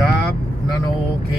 ครับนาโนเค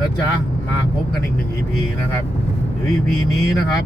นะจ๊ะ มาพบกันอีกหนึ่ง EP นะครับ เดี๋ยว EP นี้นะครับ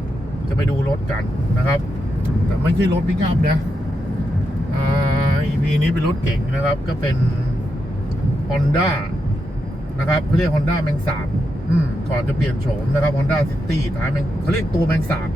จะไปดูรถกันนะครับ แต่ไม่ใช่รถพิกอัพนะอ่า EP นี้เป็นรถเก่งนะครับ ก็เป็น Honda นะครับเขาเรียก Honda แมงสาบอืมก่อนจะเปลี่ยนโฉมนะครับ Honda City ท้ายแมงเขาเรียกตัวแมงสาบ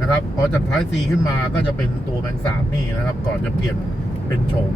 นะครับพอจากท้าย C ขึ้นมาก็จะเป็นตัวแมงสาบนี่นะครับ ก่อนจะเปลี่ยน เป็นโฉม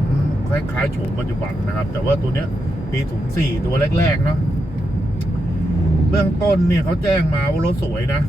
คล้ายๆโฉมปัจจุบันนะครับ แต่ว่าตัวเนี้ยปีถุงสี่ตัวแรกๆเนาะเบื้องต้นเนี่ยเขาแจ้งมาว่ารถสวยนะ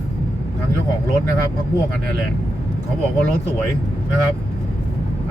ทางเจ้าของรถนะครับพักพวกกันเนี่ยแหละ เขาบอกว่ารถสวยนะครับ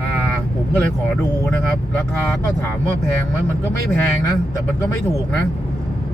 อ่า ผมก็เลยขอดูนะครับ ราคาก็ถามว่าแพงไหมมันก็ไม่แพงนะ แต่มันก็ไม่ถูกนะ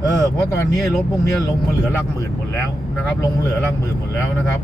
เออ เพราะตอนนี้รถพวกนี้ลงมาเหลือหลักหมื่นหมดแล้วนะครับ ลงเหลือหลักหมื่นหมดแล้วนะครับ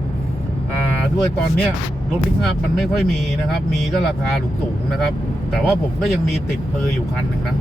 ด้วยตอนเนี้ยรถพิกอัพมันไม่ค่อยมีนะครับ มีก็ราคาสูงๆนะครับ แต่ว่าผมก็ยังมีติดมืออยู่คันหนึ่งนะ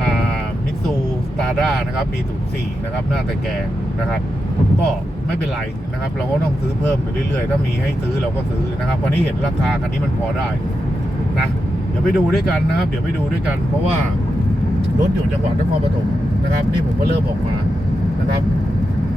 อ่ามิตซูสตาร์ด้านะครับปี04นะครับ หน้าแตะแกงนะครับ ก็ไม่เป็นไรนะครับ เราก็ต้องซื้อเพิ่มไปเรื่อยๆ ถ้ามีให้ซื้อเราก็ซื้อนะครับวันนี้เห็นราคาคันนี้มันพอได้นะเดี๋ยวไปดูด้วยกันนะครับ เดี๋ยวไปดูด้วยกัน เพราะว่ารถอยู่จังหวัดนครปฐมนะครับ นี่ผมก็เริ่มออกมานะครับ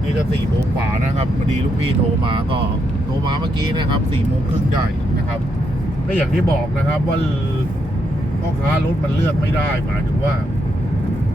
นี่ก็สี่โมงกว่านะครับพอดีลูกพี่โทรมาก็โทรมาเมื่อกี้นะครับสี่โมงครึ่งได้นะครับก็อย่างที่บอกนะครับว่าพ่อค้ารถมันเลือกไม่ได้หมายถึงว่า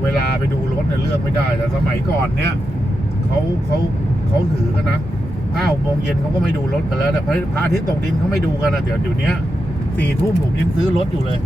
เวลาไปดูรถเนี่ยเลือกไม่ได้แต่สมัยก่อนเนี้ยเขาเขาเขาถือกันนะห้าโมงเย็นเขาก็ไม่ดูรถกันแล้วแต่พระพระอาทิตย์ตกดินเขาไม่ดูกันนะเดี๋ยวเดี๋ยวนี้สี่ทุ่มผมยังซื้อรถอยู่เลย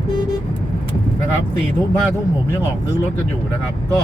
นะครับสี่ทุ่มห้าทุ่มผมยังออกซื้อรถกันอยู่นะครับ ก็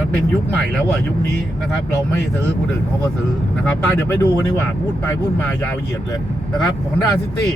มันเป็นยุคใหม่แล้วอะยุคนี้นะครับ เราไม่ซื้อคนอื่นเขาก็ซื้อนะครับไปเดี๋ยวไปดูกันดีกว่า พูดไปพูดมายาวเหยียดเลยนะครับของด้าซิตี้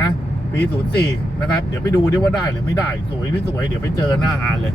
นะ ปีศูนย์สี่นะครับ เดี๋ยวไปดูดิว่าได้หรือไม่ได้ สวยไม่สวย เดี๋ยวไปเจอหน้างานเลย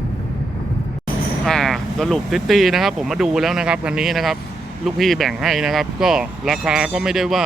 อ่าสรุปซิตี้นะครับ ผมมาดูแล้วนะครับคันนี้นะครับ ลูกพี่แบ่งให้นะครับ ก็ราคาก็ไม่ได้ว่า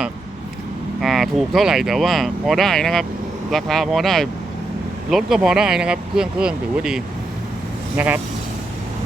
อ่าถูกเท่าไหร่แต่ว่าพอได้นะครับ ราคาพอได้รถก็พอได้นะครับ เครื่องเครื่องถือว่าดีนะครับ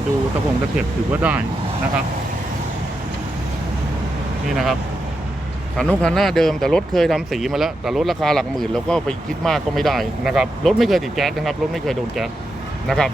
ดูตะพงตะเข็บถือว่าได้นะครับ นี่นะครับคันนู้นคันหน้าเดิมแต่รถเคยทำสีมาแล้ว แต่รถราคาหลักหมื่นเราก็ไปคิดมากก็ไม่ได้นะครับรถไม่เคยติดแก๊สนะครับรถไม่เคยโดนแก๊สนะครับ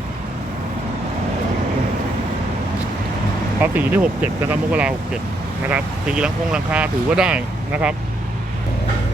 ภาษีที่หกเจ็ดนะครับมกราหกเจ็ดนะครับสีหลังคงหลังคาถือว่าได้นะครับ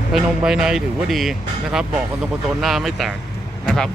ภายนงภายในถือว่าดีนะครับบอกคนตรงคนโซนหน้าไม่แตกนะครับ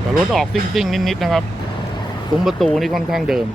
แต่รถออกซิ่งๆนิดๆนะครับ ซุ้มประตูนี่ค่อนข้างเดิม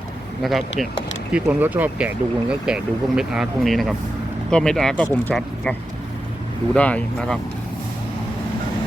นะครับเนี่ยที่คนก็ชอบแกะดูก็แกะดูพวกเม็ดอาร์ตพวกนี้นะครับ ก็เม็ดอาร์ตก็คมชัดนะดูได้นะครับ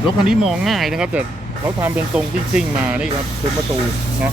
รถคันนี้มองง่ายนะครับ แต่เขาทำเป็นตรงซิ่งๆมานี่ครับซุ้มประตูเนาะ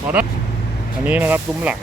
พอได้อันนี้นะครับซุ้มหลัง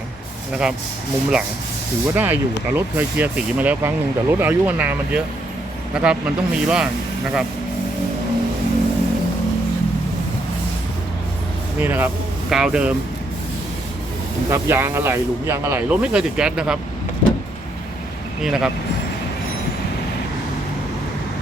นะครับ มุมหลังถือว่าได้อยู่แต่รถเคยเคลียร์สีมาแล้วครั้งหนึ่งแต่รถอายุอานามันเยอะนะครับ มันต้องมีบ้างนะครับ นี่นะครับ กาวเดิมนะครับยางอะไรหลุมยางอะไรรถไม่เคยติดแก๊สนะครับ นี่นะครับ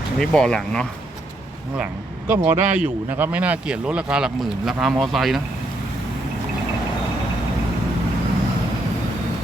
อันนี้บ่อหลังเนาะข้างหลัง ก็พอได้อยู่นะครับ ไม่น่าเกลียดรถราคาหลักหมื่น ราคามอไซค์นะ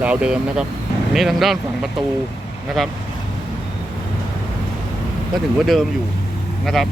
ดาวเดิมนะครับนนี้ทางด้านฝั่งประตูนะครับ ก็ถือว่าเดิมอยู่นะครับ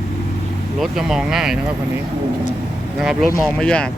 รถจะมองง่ายนะครับคันนี้นะครับรถมองไม่ยาก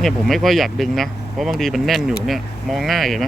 เนี่ยผมไม่ค่อยอยากดึงนะ เพราะบางทีมันแน่นอยู่เนี่ย มองง่ายเห็นไหม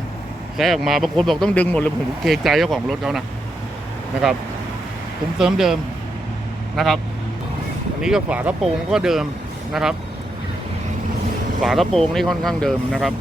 แค่ออกมาบางคนบอกต้องดึงหมดเลยผมเกรงใจเจ้าของรถเขานะนะครับ ผมเติมเดิมนะครับ อันนี้ก็ฝากระโปรงก็เดิมนะครับ ฝากระโปรงนี่ค่อนข้างเดิมนะครับ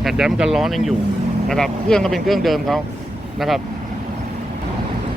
แผ่นแดมกันร้อนยังอยู่นะครับ เครื่องก็เป็นเครื่องเดิมเขานะครับ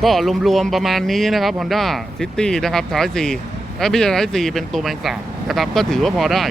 ก็รวมๆประมาณนี้นะครับ Honda City นะครับท้ายสี่ไอ้ไม่ใช่ท้ายสี่เป็นตัวแมงสาบนะครับ ก็ถือว่าพอได้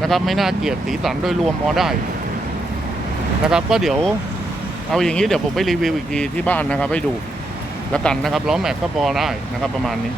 นะครับไม่น่าเกลียดสีสันโดยรวมพอได้นะครับ ก็เดี๋ยวเอาอย่างนี้เดี๋ยวผมไปรีวิวอีกทีที่บ้านนะครับให้ดูแล้วกันนะครับล้อแม็กก็พอได้นะครับ ประมาณนี้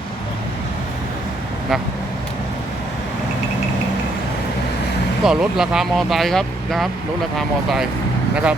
นะก็ลดราคามอไซค์ครับนะครับลดราคามอไซค์นะครับ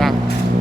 นะ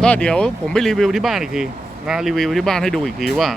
ก็เดี๋ยวผมไปรีวิวที่บ้านอีกทีนะรีวิวที่บ้านให้ดูอีกทีว่า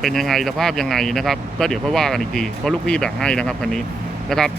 เป็นยังไงสภาพยังไงนะครับ ก็เดี๋ยวค่อยว่ากันอีกทีเพราะลูกพี่แบ่งให้นะครับคันนี้นะครับ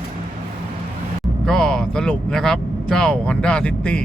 ก็สรุปนะครับ เจ้า Honda City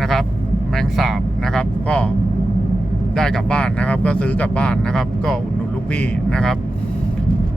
นะครับ แมงสาบนะครับ ก็ได้กลับบ้านนะครับ ก็ซื้อกลับบ้านนะครับ ก็อุดหนุนลูกพี่นะครับ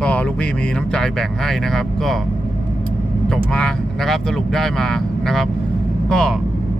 ก็ลูกพี่มีน้ำใจแบ่งให้นะครับ ก็จบมานะครับ สรุปได้มานะครับ ก็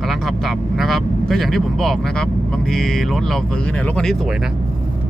กำลังขับกลับนะครับ ก็อย่างที่ผมบอกนะครับ บางทีรถเราซื้อเนี่ยรถคันนี้สวยนะ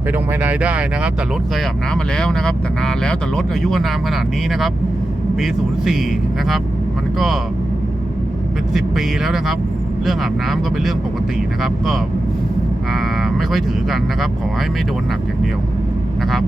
ไปตรงภายในได้นะครับ แต่รถเคยอาบน้ำมาแล้วนะครับ แต่นานแล้วแต่รถอายุนามขนาดนี้นะครับ ปี04นย์สี่นะครับ มันก็เป็น10ปีแล้วนะครับ เรื่องอาบน้ำก็เป็นเรื่องปกตินะครับ ก็ไม่ค่อยถือกันนะครับ ขอให้ไม่โดนหนักอย่างเดียวนะครับ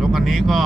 รถคันนี้ก็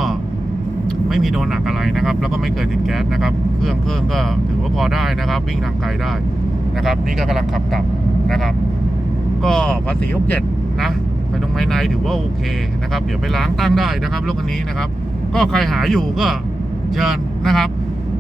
ไม่มีโดนหนักอะไรนะครับ แล้วก็ไม่เคยติดแก๊สนะครับ เครื่องเครื่องก็ถือว่าพอได้นะครับ วิ่งทางไกลได้นะครับ นี่ก็กำลังขับกลับนะครับ ก็ภาษีหกเจ็ดนะ ไปตรงภายในถือว่าโอเคนะครับ เดี๋ยวไปล้างตั้งได้นะครับรถคันนี้นะครับ ก็ใครหาอยู่ก็เชิญนะครับ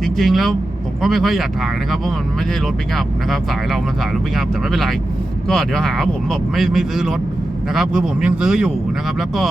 จริงๆแล้วผมก็ไม่ค่อยอยากถ่ายนะครับเพราะมันไม่ใช่รถปิกอัพนะครับสายเรามันสายรถปิกอัพแต่ไม่เป็นไร ก็เดี๋ยวหาผมบอกไม่ไม่ซื้อรถนะครับ คือผมยังซื้ออยู่นะครับ แล้วก็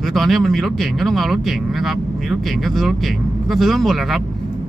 คือตอนนี้มันมีรถเก่งก็ต้องเอารถเก่งนะครับ มีรถเก่งก็ซื้อรถเก่งก็ซื้อมันหมดแหละครับ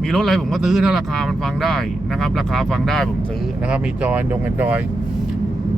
มีรถอะไรผมก็ซื้อถ้าราคามันฟังได้นะครับ ราคาฟังได้ผมซื้อนะครับ มีจอยดงแอนดรอย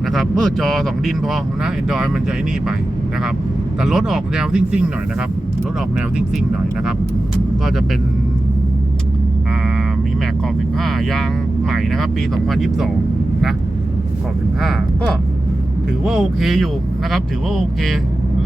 นะครับเมื่อจอสองดินพอนะแอนดรอยมันจะไอ้นี่ไปนะครับ แต่รถออกแนวซิ่งๆหน่อยนะครับรถออกแนวซิ่งๆหน่อยนะครับ ก็จะเป็นมีแม็กขอบ15 ยางใหม่นะครับ ปี 2022 นะขอบ15 ก็ถือว่าโอเคอยู่นะครับ ถือว่าโอเค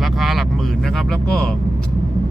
ราคาหลักหมื่นนะครับ แล้วก็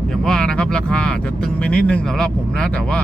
อย่างว่านะครับ ราคาอาจจะตึงไปนิดนึงสำหรับผมนะ แต่ว่า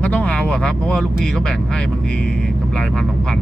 มันก็ต้องเอาอะครับ เพราะว่าลูกพี่ก็แบ่งให้บางทีกำไรพันสองพัน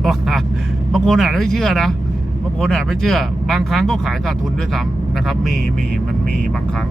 เพราะบางคนอาจจะไม่เชื่อนะบางคนอาจไม่เชื่อ บางครั้งก็ขายขาดทุนด้วยซ้ำนะครับ มีมีมันมีบางครั้ง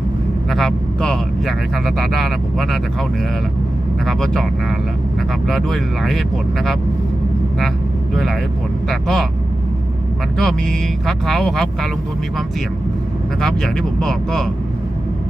นะครับ ก็อย่างไอคันสตาร์ด้านะผมว่าน่าจะเข้าเนื้อแล้วล่ะนะครับเพราะจอดนานแล้วนะครับ แล้วด้วยหลายเหตุผลนะครับนะด้วยหลายเหตุผล แต่ก็มันก็มีค้าเขาครับ การลงทุนมีความเสี่ยงนะครับ อย่างที่ผมบอกก็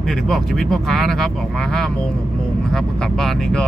เนี่ยถึงบอกชีวิตพ่อค้านะครับ ออกมาห้าโมงหกโม งนะครับก็กลับบ้านนี่ก็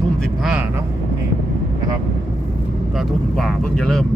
ทุ่มสิบห้าเนาะนี่นะครับ ก็ทุ่มกว่าเพิ่งจะเริ่ม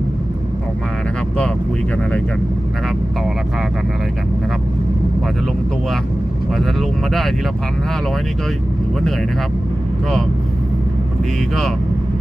ออกมานะครับ ก็คุยกันอะไรกันนะครับ ต่อราคากันอะไรกันนะครับ กว่าจะลงตัว กว่าจะลงมาได้ทีละพันห้าร้อยนี่ก็ถือว่าเหนื่อยนะครับ ก็บางทีก็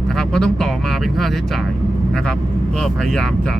นะครับ ก็ต้องต่อมาเป็นค่าใช้จ่ายนะครับ ก็พยายามจะ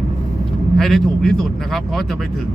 ให้ได้ถูกที่สุดนะครับ เพราะจะไปถึง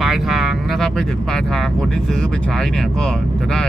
ปลายทางนะครับ ไปถึงปลายทางคนที่ซื้อไปใช้เนี่ยก็จะได้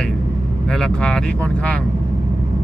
ในราคาที่ค่อนข้าง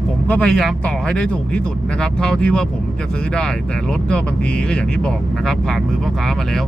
ผมก็พยายามต่อให้ได้ถูกที่สุดนะครับ เท่าที่ว่าผมจะซื้อได้ แต่รถก็บางทีก็อย่างที่บอกนะครับ ผ่านมือพ่อค้ามาแล้ว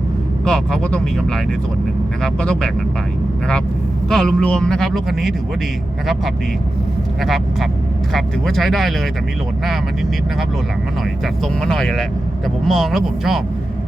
ก็เขาก็ต้องมีกำไรในส่วนหนึ่งนะครับ ก็ต้องแบ่งกันไปนะครับ ก็รวมๆนะครับรถคันนี้ถือว่าดีนะครับ ขับดีนะครับขับขับถือว่าใช้ได้เลย แต่มีโหลดหน้ามานิดๆนะครับโหลดหลังมาหน่อยจัดทรงมาหน่อยแหละแต่ผมมองแล้วผมชอบ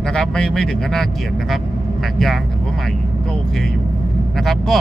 นะครับ ไม่ไม่ถึงกับน่าเกลียดนะครับ ม็กยางถือว่าใหม่ก็โอเคอยู่นะครับ ก็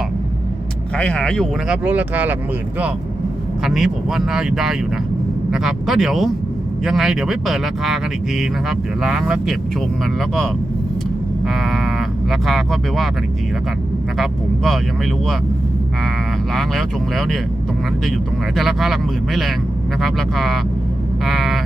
ใครหาอยู่นะครับรถราคาหลักหมื่นก็คันนี้ผมว่าน่าได้อยู่นะนะครับ ก็เดี๋ยวยังไงเดี๋ยวไปเปิดราคากันอีกทีนะครับ เดี๋ยวล้างแล้วเก็บชงกันแล้วก็าราคาก็ไปว่ากันอีกทีแล้วกันนะครับ ผมก็ยังไม่รู้ว่าาล้างแล้วชงแล้วเนี่ย ตรงนั้นจะอยู่ตรงไหนแต่ราคาหลักหมื่นไม่แรงนะครับ ราคา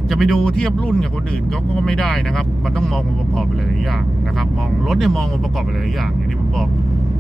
จะไปดูเทียบรุ่นกับคนอื่นก็ก็ไม่ได้นะครับ มันต้องมององค์ประกอบไปหลายอย่างนะครับ มองรถเนี่ยมององค์ประกอบไปหลายอย่างอย่างที่ผมบอก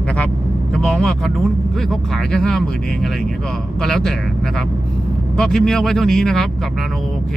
นะครับ จะมองว่าคันนู้นเฮ้ยเขาขายแค่ห้าหมื่นเองอะไรอย่างเงี้ยก็ก็แล้วแต่นะครับ ก็คลิปนี้ไว้เท่านี้นะครับ กับนาโนโอเค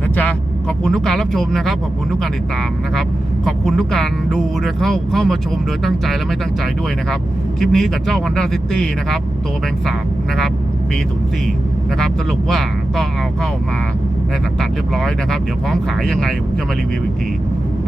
นะจ๊ะขอบคุณทุกการรับชมนะครับ ขอบคุณทุกการติดตามนะครับ ขอบคุณทุกการดูโดยเข้าเข้ามาชมโดยตั้งใจและไม่ตั้งใจด้วยนะครับ คลิปนี้กับเจ้า Honda City นะครับ ตัวแบงค์สามนะครับ ปี 04 นะครับสรุปว่าก็เอาเข้ามาในสังกัดเรียบร้อยนะครับเดี๋ยวพร้อมขายยังไงผมจะมารีวิวอีกที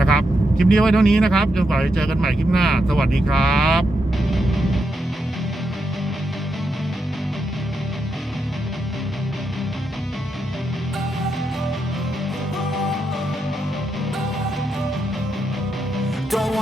นะครับคลิปนี้ไว้เท่านี้นะครับจนกว่าจะเจอกันใหม่คลิปหน้า สวัสดีครับ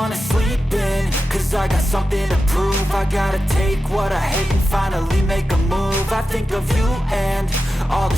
wanna sleep in, cause I got something to prove. I gotta take what I hate and finally make a move. I think of you and all the